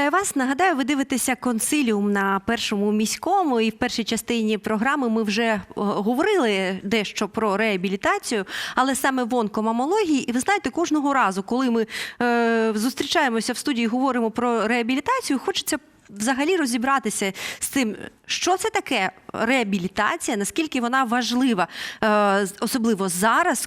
Вітаю вас. Нагадаю, ви дивитеся консиліум на першому міському. І в першій частині програми ми вже е, говорили дещо про реабілітацію, але саме в онкомамології. І ви знаєте, кожного разу, коли ми е, зустрічаємося в студії, говоримо про реабілітацію, хочеться. Взагалі розібратися з цим, що це таке реабілітація, наскільки вона важлива, е, особливо зараз,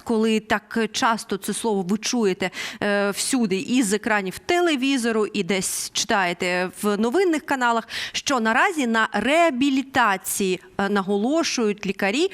коли так часто це слово ви чуєте е, всюди, і з екранів телевізору, і десь читаєте в новинних каналах, що наразі на реабілітації е, наголошують лікарі,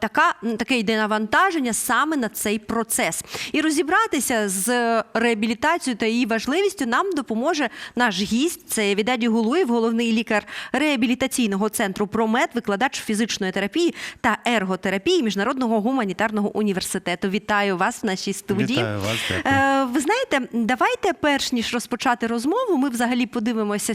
така, таке йде навантаження саме на цей процес. І розібратися з реабілітацією та її важливістю нам допоможе наш гість. Це Відаді Гулуєв, головний лікар реабілітаційного центру Промет, викладач фізичної терапії та ерготерапії Міжнародного гуманітарного університету. Вітаю вас в нашій студії. Вітаю вас, дякую. Е, Ви знаєте, давайте перш ніж розпочати розмову, ми взагалі подивимося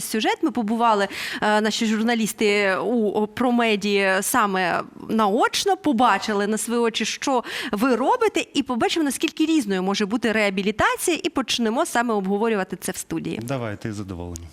сюжет. Ми побували е, наші журналісти у промеді саме наочно, побачили на свої очі, що ви робите, і побачимо наскільки різною може бути реабілітація, і почнемо саме обговорювати це в студії. Давайте задоволені.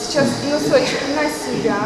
Сейчас носочек на себя.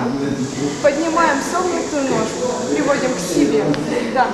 Поднимаем согнутую ножку. Приводим к себе. Да.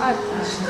Отлично.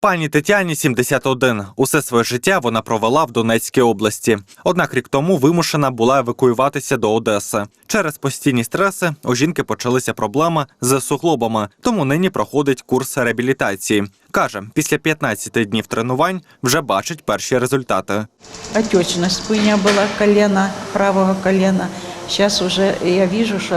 Пані Тетяні 71. Усе своє життя вона провела в Донецькій області. Однак рік тому вимушена була евакуюватися до Одеси. Через постійні стреси у жінки почалися проблеми з суглобами, тому нині проходить курс реабілітації. Каже, після 15 днів тренувань вже бачить перші результати. Отечность у меня была колено, правого колена. Сейчас уже я вижу, что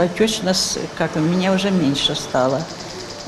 отечность как у меня уже меньше стало.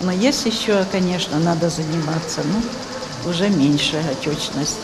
Но есть еще, конечно, надо заниматься, ну, уже меньше отечность.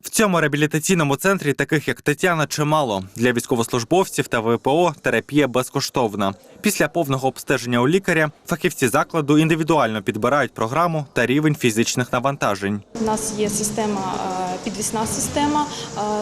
В цьому реабілітаційному центрі таких як Тетяна чимало. Для військовослужбовців та ВПО терапія безкоштовна. Після повного обстеження у лікаря фахівці закладу індивідуально підбирають програму та рівень фізичних навантажень. У нас є система, е, підвісна система,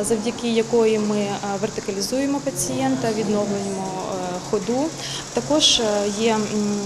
е, завдяки якої ми е, вертикалізуємо пацієнта, відновлюємо ходу. Також є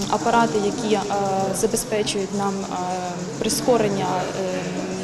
апарати, які забезпечують нам прискорення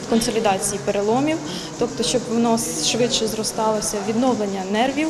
консолідації переломів, тобто, щоб воно швидше зросталося, відновлення нервів.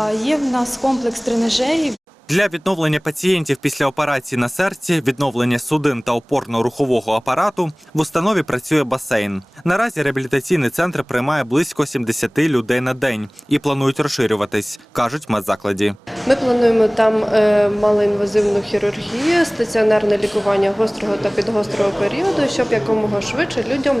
Є в нас комплекс тренажерів. Для відновлення пацієнтів після операції на серці, відновлення судин та опорно-рухового апарату в установі працює басейн. Наразі реабілітаційний центр приймає близько 70 людей на день і планують розширюватись, кажуть в медзакладі. Ми плануємо там е, малоінвазивну хірургію, стаціонарне лікування гострого та підгострого періоду, щоб якомога швидше людям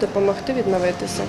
допомогти відновитися.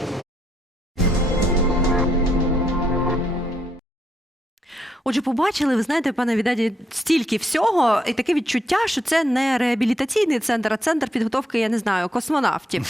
Отже, побачили, ви знаєте, пане Відаді, стільки всього, і таке відчуття, що це не реабілітаційний центр, а центр підготовки, я не знаю, космонавтів.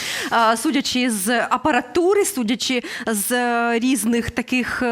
Судячи з апаратури, судячи з е, різних таких е,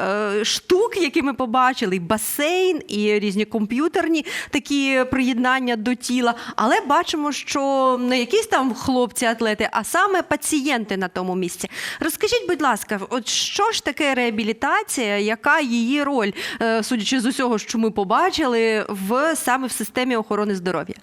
е, штук, які ми побачили, і басейн, і різні комп'ютерні такі приєднання до тіла. Але бачимо, що не якісь там хлопці-атлети, а саме пацієнти на тому місці. Розкажіть, будь ласка, от що ж таке реабілітація, яка її роль, е, судячи з усього, що ми побачили, в саме в системі охорони здоров'я?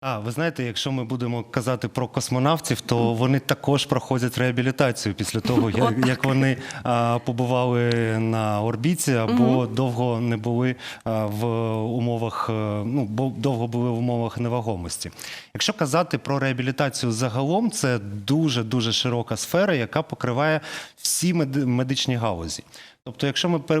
А ви знаєте, якщо ми будемо казати про космонавтів, то вони також проходять реабілітацію після того, як, як вони а, побували на орбіті або довго не були а, в умовах, е, ну бо довго були в умовах невагомості. Якщо казати про реабілітацію загалом, це дуже дуже широка сфера, яка покриває всі меди- медичні галузі. Тобто, якщо ми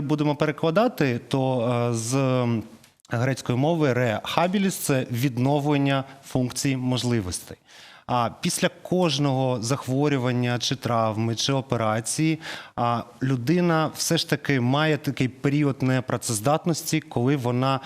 будемо перекладати, то е, з грецької мови рехабіліс це відновлення функцій можливостей. А після кожного захворювання чи травми, чи операції, людина все ж таки має такий період непрацездатності, коли вона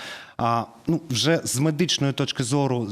ну, вже з медичної точки зору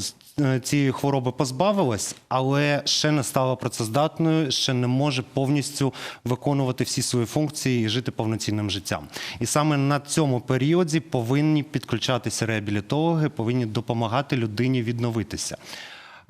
цієї хвороби позбавилась, але ще не стала працездатною, ще не може повністю виконувати всі свої функції і жити повноцінним життям. І саме на цьому періоді повинні підключатися реабілітологи, повинні допомагати людині відновитися.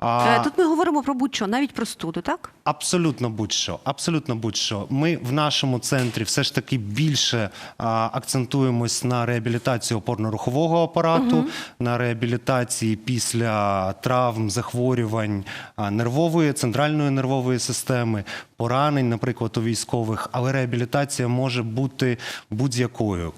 А, Е, Тут ми говоримо про будь-що, навіть про студу, так? Абсолютно будь-що. Абсолютно будь-що. Ми в нашому центрі все ж таки більше а, акцентуємось на реабілітації опорно-рухового апарату, на реабілітації після травм, захворювань а, нервової, центральної нервової системи, поранень, наприклад, у військових. Але реабілітація може бути будь-якою: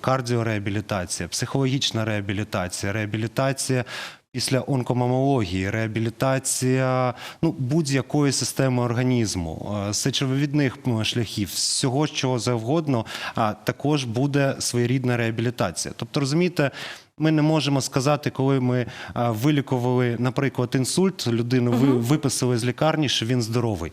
кардіореабілітація, психологічна реабілітація, реабілітація після онкомамології, реабілітація ну, будь-якої системи організму, е, сечовивідних шляхів, всього чого завгодно, а також буде своєрідна реабілітація. Тобто, розумієте. Ми не можемо сказати, коли ми вилікували, наприклад, інсульт, людину ви, виписали з лікарні, що він здоровий.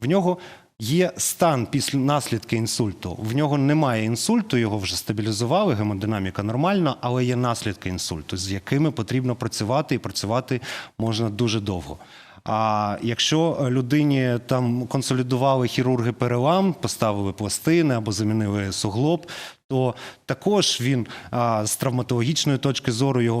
В нього є стан після наслідки інсульту. В нього немає інсульту, його вже стабілізували, гемодинаміка нормальна, але є наслідки інсульту, з якими потрібно працювати, і працювати можна дуже довго. А якщо людині там консолідували хірурги перелам, поставили пластини або замінили суглоб, то також він а, з травматологічної точки зору його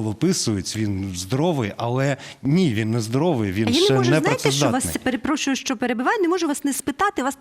виписують. Він здоровий, але ні, він не здоровий. Він А я ще не можу, не знаєте, що вас перепрошую, що перебиваю, не можу вас не спитати. Вас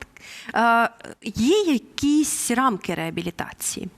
е, є якісь рамки реабілітації?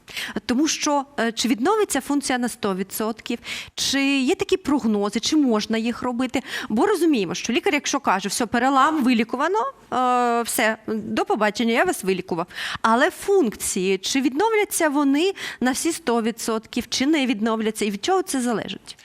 Тому що е, чи відновиться функція на 100%, чи є такі прогнози, чи можна їх робити? Бо розуміємо, що лікар, якщо каже, все, перелам вилікувано, е, все, до побачення, я вас вилікував. Але функції, чи відновляться вони на всі 100%, чи не відновляться, і від чого це залежить?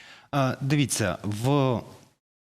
Дивіться, в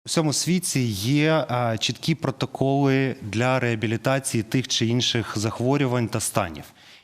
всьому світі є а, чіткі протоколи для реабілітації тих чи інших захворювань та станів.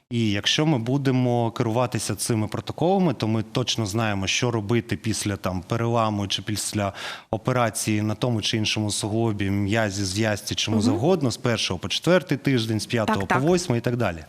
І якщо ми будемо керуватися цими протоколами, то ми точно знаємо, що робити після там переламу чи після операції на тому чи іншому суглобі, м'язі, зв'язці, чому завгодно, з першого по четвертий тиждень, з п'ятого по восьмий і так далі.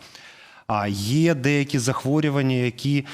А є деякі захворювання, які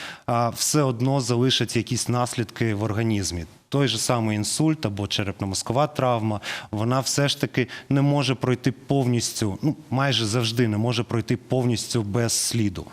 все одно залишать якісь наслідки в організмі. Той же самий інсульт або черепно-мозкова травма, вона все ж таки не може пройти повністю, ну майже завжди не може пройти повністю без сліду.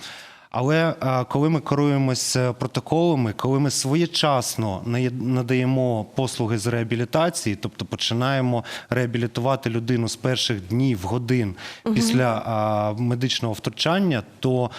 Але коли ми керуємося протоколами, коли ми своєчасно надаємо послуги з реабілітації, тобто починаємо реабілітувати людину з перших днів, годин після медичного втручання, то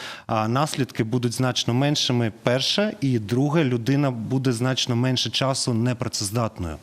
наслідки будуть значно меншими. Перше, і друге, людина буде значно менше часу непрацездатною.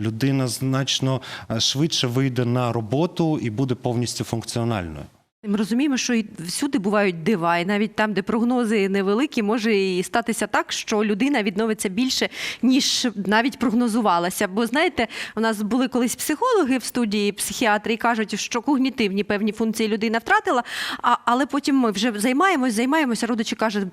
Людина значно швидше вийде на роботу і буде повністю функціональною. Ми розуміємо, що і всюди бувають дива, і навіть там, де прогнози невеликі, може і статися так, що людина відновиться більше, ніж навіть прогнозувалася. Бо знаєте, у нас були колись психологи в студії, психіатри, і кажуть, що когнітивні певні функції людина втратила. А, але потім ми вже займаємось, займаємося. Родичі кажуть,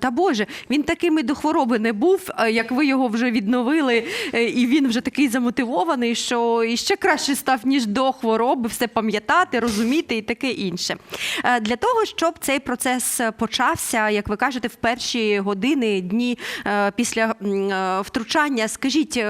та Боже, він таким і до хвороби не був, як ви його вже відновили, е, і він вже такий замотивований, що і ще краще став ніж до хвороби, все пам'ятати, розуміти і таке інше. Е, Для того, щоб цей процес почався, як ви кажете, в перші години, дні е, після е, втручання, скажіть,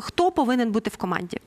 хто повинен бути в команді?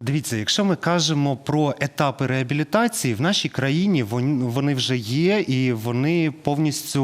Дивіться, якщо ми кажемо про етапи реабілітації, в нашій країні вони вже є, і вони повністю,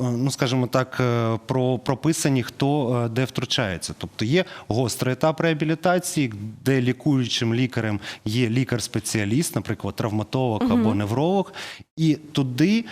е, ну скажімо так, е, про прописані, хто е, де втручається. Тобто є гострий етап реабілітації, де лікуючим лікарем є лікар-спеціаліст, наприклад, травматолог або невролог, і туди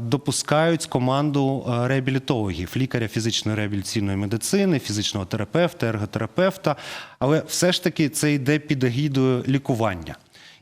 допускають команду реабілітологів, лікаря фізичної реабілітаційної медицини, фізичного терапевта, ерготерапевта. Але все ж таки це йде під егідою лікування.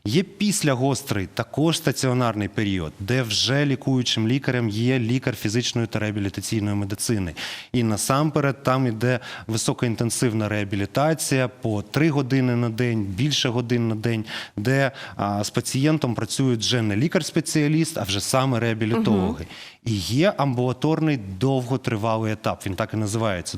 Є післягострий, також стаціонарний період, де вже лікуючим лікарем є лікар фізичної та реабілітаційної медицини. І насамперед там іде високоінтенсивна реабілітація по 3 години на день, більше годин на день, де а, з пацієнтом працюють вже не лікар-спеціаліст, а вже саме реабілітологи. І є амбулаторний довготривалий етап. Він так і називається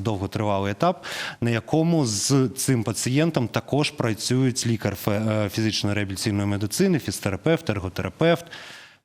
довготривалий етап, на якому з цим пацієнтом також працюють лікар е, фізичної реабілітаційної медицини, фізтерапевт, ерготерапевт.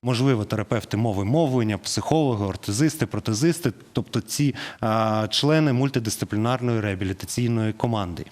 Можливо, терапевти мови мовлення, психологи, ортезисти, протезисти, тобто ці а, члени мультидисциплінарної реабілітаційної команди.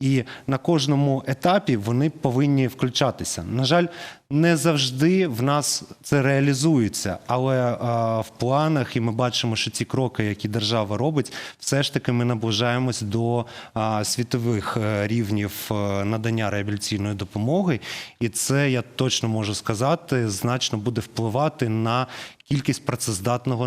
І на кожному етапі вони повинні включатися. На жаль, не завжди в нас це реалізується, але а, в планах, і ми бачимо, що ці кроки, які держава робить, все ж таки ми наближаємось до а, світових е, рівнів е, надання реабілітаційної допомоги, і це я точно можу сказати, значно буде впливати на кількість працездатного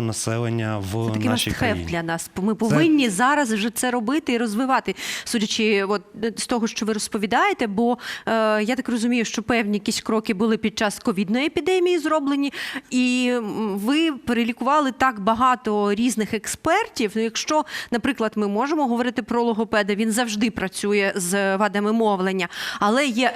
населення в Це такий нашій країні. для нас. Ми повинні зараз вже це робити і розвивати, судячи от, з того, що ви розповідаєте. Бо е, я так розумію, що певні якісь кроки були під час ковідної епідемії зроблені, і ви перелікували так багато різних експертів. Ну, Якщо, наприклад, ми можемо говорити про логопеда, він завжди працює з вадами мовлення, але є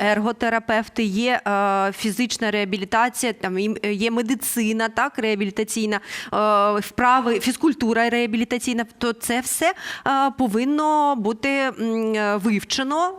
ерготерапевти, є е, фізична реабілітація, там і- є медицина, так, реабілітаційна, е, вправи, фізкультура реабілітаційна, то це все е, повинно бути е, вивчено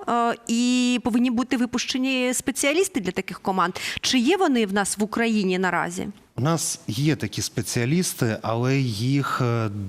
і повинні бути випущені спеціалісти для таких команд. Чи є вони в нас в Україні наразі? У нас є такі спеціалісти, але їх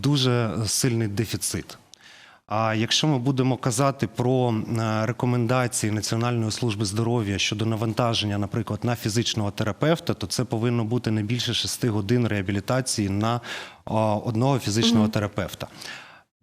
дуже сильний дефіцит. А якщо ми будемо казати про е, рекомендації Національної служби здоров'я щодо навантаження, наприклад, на фізичного терапевта, то це повинно бути не більше 6 годин реабілітації на одного фізичного терапевта.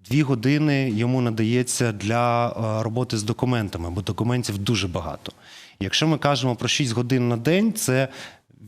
Дві години йому надається для е, роботи з документами, бо документів дуже багато. Якщо ми кажемо про 6 годин на день, це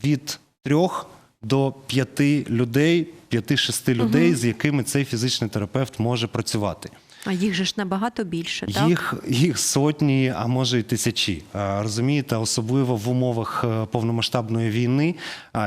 від трьох до п'яти людей, п'яти-шести людей, з якими цей фізичний терапевт може працювати. А їх же ж набагато більше? Їх, їх сотні, а може й тисячі. Розумієте, особливо в умовах е, повномасштабної війни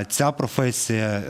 ця професія е,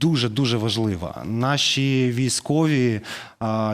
дуже дуже важлива. Наші військові,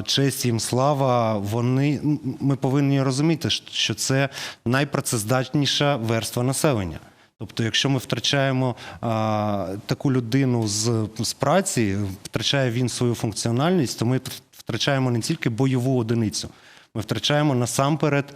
честь їм слава, вони ми повинні розуміти, що це найпрацездатніша верства населення. Тобто, якщо ми втрачаємо а, таку людину з, з праці, втрачає він свою функціональність, то ми втрачаємо не тільки бойову одиницю. Ми втрачаємо насамперед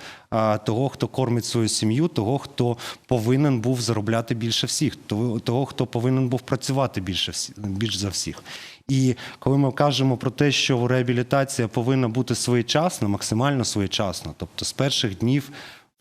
того, хто кормить свою сім'ю, того, хто повинен був заробляти більше всіх, того, хто повинен був працювати більше більш за всіх. І коли ми кажемо про те, що реабілітація повинна бути своєчасна, максимально своєчасна, тобто з перших днів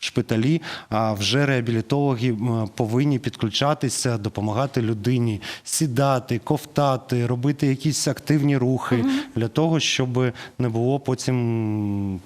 шпиталі, а вже реабілітологи повинні підключатися, допомагати людині сідати, ковтати, робити якісь активні рухи для того, щоб не було потім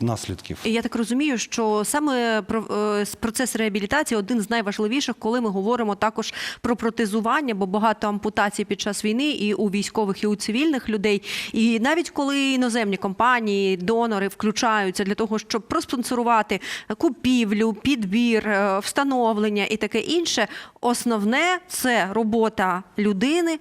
наслідків. Я так розумію, що саме про е, процес реабілітації один з найважливіших, коли ми говоримо також про протезування, бо багато ампутацій під час війни і у військових, і у цивільних людей. І навіть коли іноземні компанії, донори включаються для того, щоб проспонсорувати купівлю, підбір, е, встановлення і таке інше, основне це робота людини.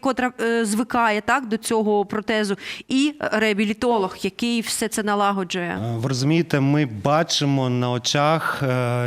Котра е, звикає так до цього протезу, і реабілітолог, який все це налагоджує. Е, Ви розумієте, ми бачимо на очах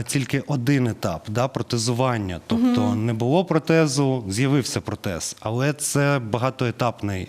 тільки один етап да, протезування. Тобто не було протезу, з'явився протез, але це багатоетапний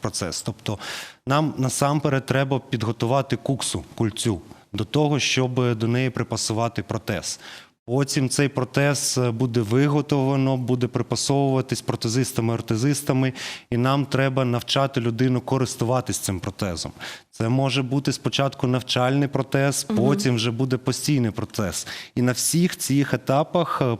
процес. Тобто нам насамперед треба підготувати куксу, кульцю до того, щоб до неї припасувати протез. Потім цей протез е, буде виготовлено, буде припасовуватись протезистами, ортезистами, і нам треба навчати людину користуватись цим протезом. Це може бути спочатку навчальний протез, потім вже буде постійний протез. І на всіх цих етапах е,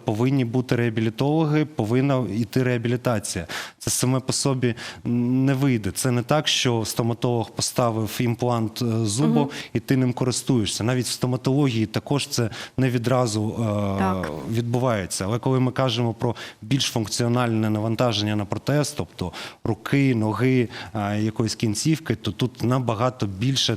повинні бути реабілітологи, повинна йти реабілітація. Це саме по собі не вийде. Це не так, що стоматолог поставив імплант е, зубу і ти ним користуєшся. Навіть в стоматології також це не відразу е, Так. відбувається. Але коли ми кажемо про більш функціональне навантаження на протез, тобто руки, ноги, е, якоїсь кінцівки, то тут набагато більше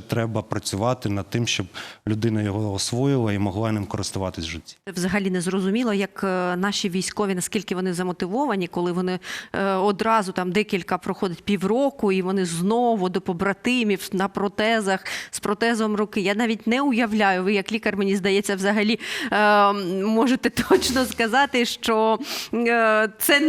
треба працювати над тим, щоб людина його освоїла і могла ним користуватись в житті. Взагалі не зрозуміло, як наші військові, наскільки вони замотивовані, коли вони е, одразу там декілька проходить півроку, і вони знову до побратимів на протезах з протезом руки. Я навіть не уявляю. Ви, як лікар, мені здається, взагалі е, можете точно сказати, що е, це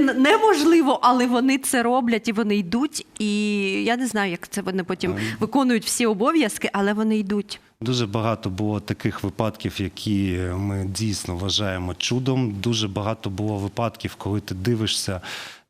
неможливо, але вони це роблять і вони йдуть. І я не знаю, як це вони потім виконують всі обов'язки, але вони йдуть. Дуже багато було таких випадків, які ми дійсно вважаємо чудом. Дуже багато було випадків, коли ти дивишся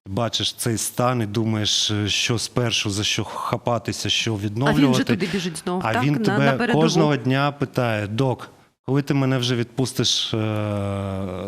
бачиш цей стан і думаєш, е, що спершу за що хапатися, що А відновлювати. він же туди біжить знову. А так? він на, тебе на кожного дня питає: док, коли ти мене вже відпустиш е-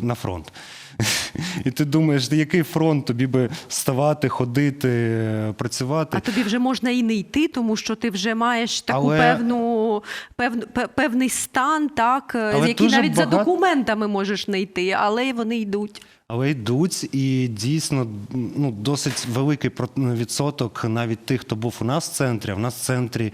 на фронт? І ти думаєш, який фронт тобі би вставати, ходити, працювати? А тобі вже можна і не йти, тому що ти вже маєш таку Але- певну, певну певний стан, так, Але який навіть за документами можеш не йти, але вони йдуть. Але йдуть, і дійсно ну, досить великий відсоток навіть тих, хто був у нас в центрі. А в нас в центрі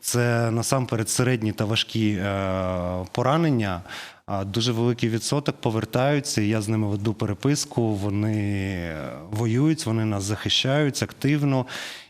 це насамперед середні та важкі е, поранення. А дуже великий відсоток повертаються. Я з ними веду переписку. Вони е, воюють, вони нас захищають активно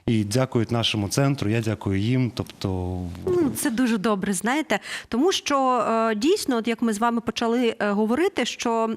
і дякують нашому центру. Я дякую їм. Тобто, Ну, Це дуже добре, знаєте, тому що е, дійсно, от як ми з вами почали е, говорити, що е,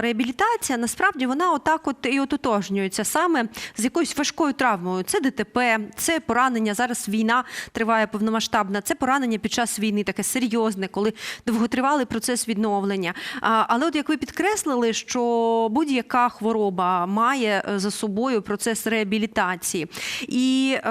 реабілітація насправді вона отак от і ототожнюється саме з якоюсь важкою травмою. Це ДТП, це поранення. Зараз війна триває повномасштабна. Це поранення під час війни, таке серйозне, коли довготривалий процес відновлення. Але от як ви підкреслили, що будь-яка хвороба має за собою процес реабілітації. І е,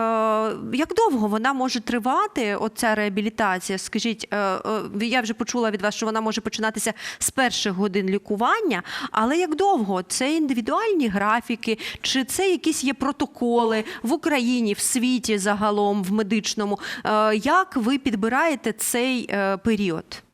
як довго вона може тривати, оця реабілітація? Скажіть, е, е, я вже почула від вас, що вона може починатися з перших годин лікування, але як довго? Це індивідуальні графіки, чи це якісь є протоколи в Україні, в світі загалом, в медичному? Е, як ви підбираєте цей е, період?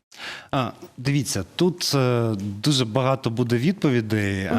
А, дивіться, тут е, дуже багато буде відповідей.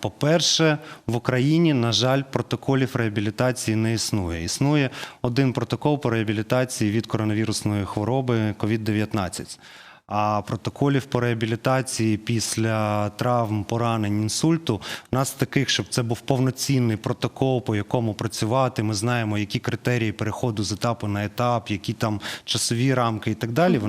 По-перше, в Україні, на жаль, протоколів реабілітації не існує. Існує один протокол по реабілітації від коронавірусної хвороби COVID-19. А протоколів по реабілітації після травм, поранень, інсульту у нас таких, щоб це був повноцінний протокол, по якому працювати. Ми знаємо, які критерії переходу з етапу на етап, які там часові рамки і так далі. У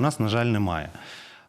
нас, на жаль, немає.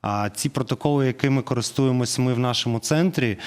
А ці протоколи, якими користуємося ми в нашому центрі,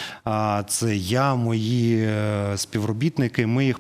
це я, мої е, співробітники. Ми їх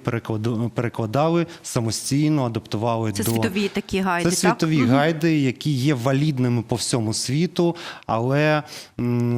перекладали самостійно, адаптували Це до світові такі гайди, це так? світові гайди, які є валідними по всьому світу. Але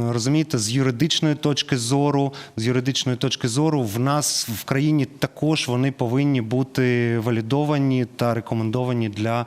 розумієте, з юридичної точки зору, з юридичної точки зору, в нас в країні також вони повинні бути валідовані та рекомендовані для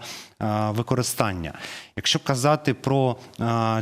використання. Якщо казати про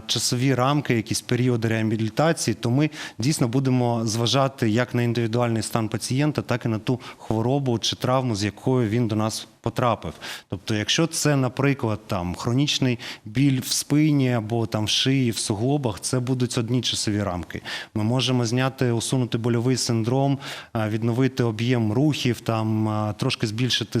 часові рамки, якісь періоди реабілітації, то ми дійсно будемо зважати як на індивідуальний стан пацієнта, так і на ту хворобу чи травму, з якою він до нас потрапив. Тобто, якщо це, наприклад, там хронічний біль в спині або там в шиї, в суглобах, це будуть одні часові рамки. Ми можемо зняти, усунути больовий синдром, відновити об'єм рухів, там трошки збільшити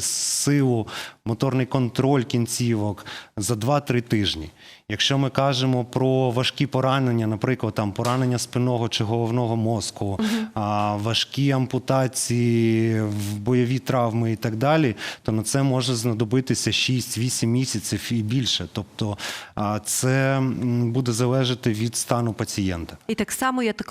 силу, моторний контроль кінцівок за 2-3 тижні. Якщо ми кажемо про важкі поранення, наприклад, там поранення спинного чи головного мозку, а, важкі ампутації, бойові травми і так далі, то на це може знадобитися 6-8 місяців і більше. Тобто а, це буде залежати від стану пацієнта. І так само, я так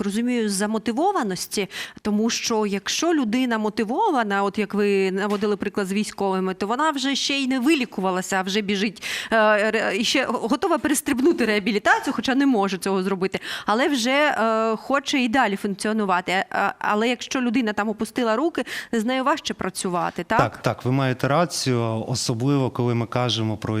розумію, з замотивованості, тому що якщо людина мотивована, от як ви наводили приклад з військовими, то вона вже ще й не вилікувалася, а вже біжить е, і ще готова перестрибнути реабілітацію, хоча не може цього зробити, але вже е, хоче і далі функціонувати. А- Але якщо людина там опустила руки, з нею важче працювати, так? Так, так, ви маєте рацію, особливо коли ми кажемо про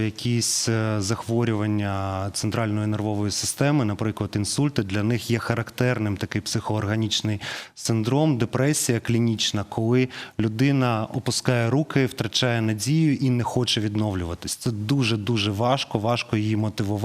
якісь е, захворювання центральної нервової системи, наприклад, інсульти, для них є характерним такий психоорганічний синдром, депресія клінічна, коли людина опускає руки, втрачає надію і не хоче відновлюватись. Це дуже дуже важко, важко її мотивувати,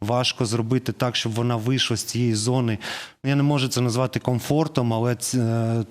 важко зробити так, щоб вона вийшла з цієї зони. Ну, Я не можу це назвати комфортом, але е,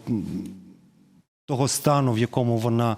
того стану, в якому вона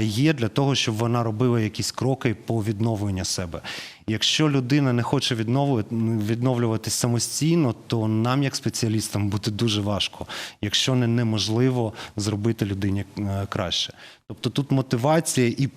є, для того, щоб вона робила якісь кроки по відновленню себе. Якщо людина не хоче відновлюватись самостійно, то нам, як спеціалістам, буде дуже важко, якщо не неможливо зробити людині е, краще. Тобто тут мотивація і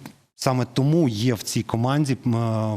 Саме тому є в цій команді е,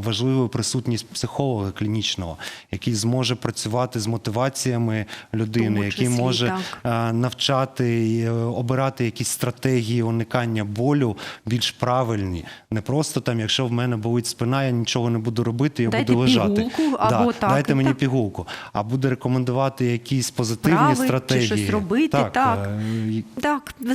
важливою присутність психолога клінічного, який зможе працювати з мотиваціями людини, Тому який може так. е, навчати і е, обирати якісь стратегії уникання болю більш правильні. Не просто там, якщо в мене болить спина, я нічого не буду робити, я Дайте буду лежати. пігулку або так, Дайте мені так. пігулку, а буде рекомендувати якісь позитивні Вправи чи стратегії. щось робити, так. е, Так, ви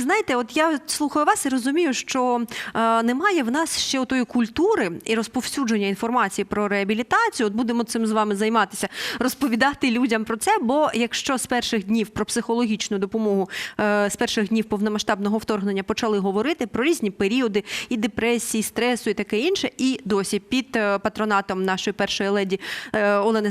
знаєте, от я слухаю вас і розумію, що е, немає в нас ще отої культури і розповсюдження інформації про реабілітацію. От будемо цим з вами займатися, розповідати людям про це. Бо якщо з перших днів про психологічну допомогу, е, з перших днів повномасштабного вторгнення почали говорити про різні періоди і депресії, стресу, і таке інше, і досі під е, патронатом нашої першої леді е, Олени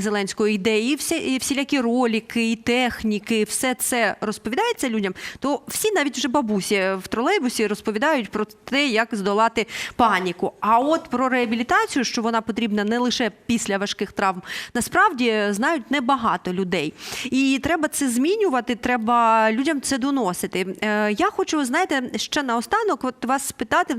Зеленської йде всі всілякі ролики, і техніки, все це розповідається людям, то всі навіть вже бабусі в тролейбусі розповідають про те, як здолати паніку. А от про реабілітацію, що вона потрібна не лише після важких травм, насправді знають небагато людей. І треба це змінювати, треба людям це доносити. Е, Я хочу, знаєте, ще наостанок от вас спитати, в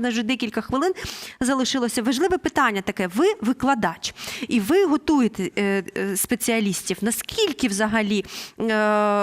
нас вже декілька хвилин залишилося важливе питання таке. Ви викладач, і ви готуєте е, е, спеціалістів. Наскільки взагалі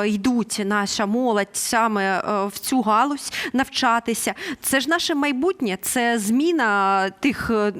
йдуть наша молодь саме в цю галузь навчатися? Це ж наше майбутнє, це зміна тих е,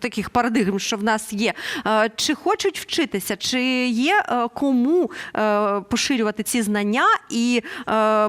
таких парадигм, що в нас є. Е, Чи хочуть вчитися, чи є е, кому поширювати ці знання і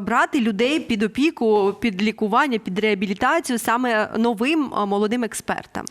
брати людей під опіку, під лікування, під реабілітацію саме новим молодим експертам?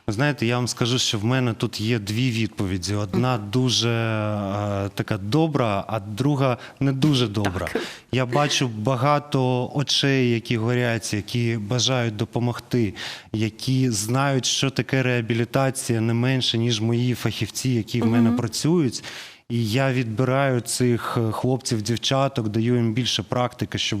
Знаєте, я вам скажу, що в мене тут є дві відповіді. Одна дуже е, така добра, а друга не дуже добра. Я бачу багато очей, які горять, які бажають допомогти, які знають, що таке реабілітація не менше, ніж мої фахівці, які в мене працюють. І я відбираю цих е, хлопців, дівчаток, даю їм більше практики, щоб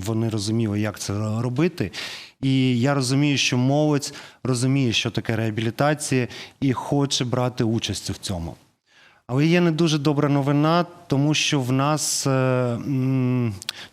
вони розуміли, як це робити. І я розумію, що молодь розуміє, що таке реабілітація, і хоче брати участь в цьому. Але є не дуже добра новина, тому що в нас е,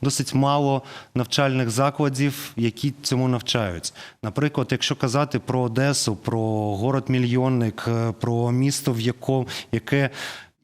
досить мало навчальних закладів, які цьому навчають. Наприклад, якщо казати про Одесу, про город-мільйонник, е, про місто, в якому яке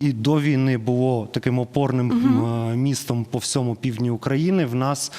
і до війни було таким опорним е, містом по всьому півдні України, в нас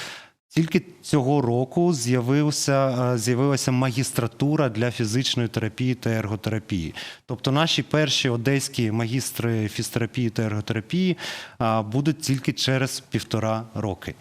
тільки цього року з'явився, е, з'явилася магістратура для фізичної терапії та ерготерапії. Тобто наші перші одеські магістри фізтерапії та ерготерапії будуть тільки через півтора роки.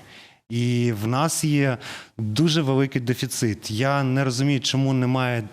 І в нас є дуже великий дефіцит. Я не розумію, чому немає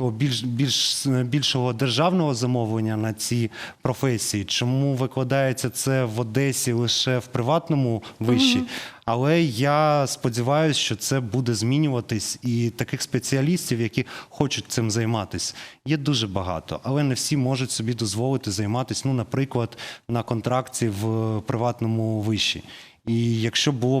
більш, більш, більшого державного замовлення на ці професії. Чому викладається це в Одесі лише в приватному виші? Але я сподіваюся, що це буде змінюватись, і таких спеціалістів, які хочуть цим займатися, є дуже багато, але не всі можуть собі дозволити займатися, ну, наприклад, на контракті в приватному виші. І якщо було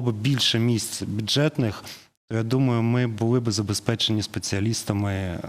б більше місць бюджетних, то я думаю, ми були б забезпечені спеціалістами е,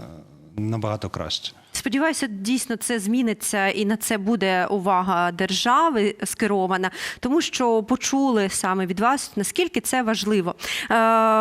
набагато краще. Сподіваюся, дійсно це зміниться і на це буде увага держави скерована, тому що почули саме від вас, наскільки це важливо. Е,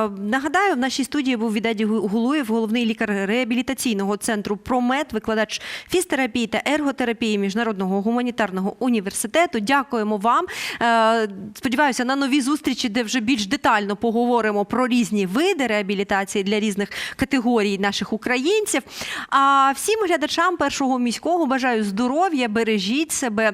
нагадаю, в нашій студії був Відаді Гулуєв, головний лікар реабілітаційного центру Промет, викладач фізтерапії та ерготерапії Міжнародного гуманітарного університету. Дякуємо вам. Е, сподіваюся, на нові зустрічі, де вже більш детально поговоримо про різні види реабілітації для різних категорій наших українців. А всім глядачам першого міського бажаю здоров'я, бережіть себе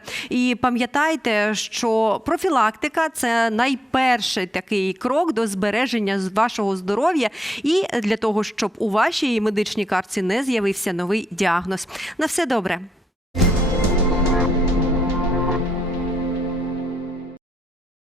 і пам'ятайте, що профілактика це найперший такий крок до збереження вашого здоров'я і для того, щоб у вашій медичній картці не з'явився новий діагноз. На все добре.